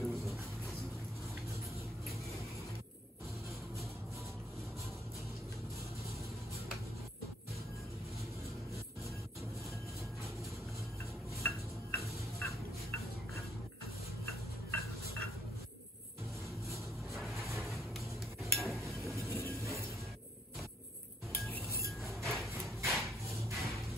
It was a